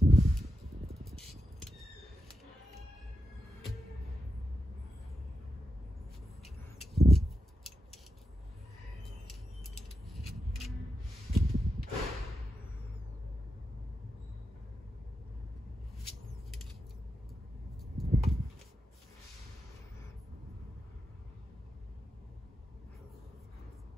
you